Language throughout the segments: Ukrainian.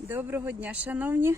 Доброго дня, шановні.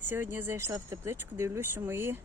Сьогодні зайшла в тепличку, дивлюсь, що мої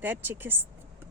перчики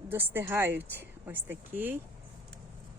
достигають. Ось такий.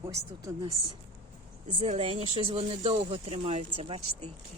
Ось тут у нас зелені, щось вони довго тримаються, бачите, які.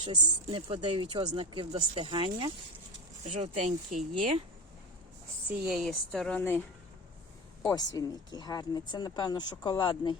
Щось не подають ознаків достигання. Жовтенький є. З цієї сторони. Ось він який гарний. Це, напевно, шоколадний.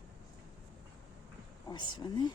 Ось вони.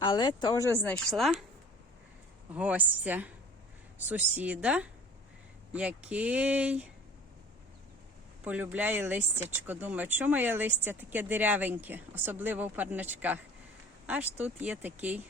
Але теж знайшла гостя, сусіда, який полюбляє листячко. Думаю, що моє листя таке дирявеньке, особливо в парничках. Аж тут є такий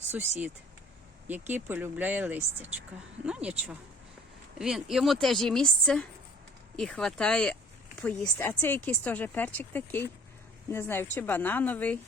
сусід, який полюбляє листячко. Ну нічого. Він, йому теж є місце і хватає поїсти. А це якийсь теж перчик такий. Не знаю, чи банановий,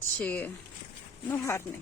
чи ну гарний.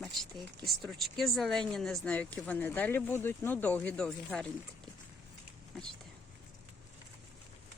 Бачите, які стручки зелені, не знаю, які вони далі будуть. Ну, довгі-довгі, гарні такі. Бачите.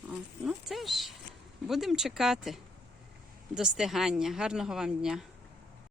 От, ну, теж будемо чекати достигання. Гарного вам дня.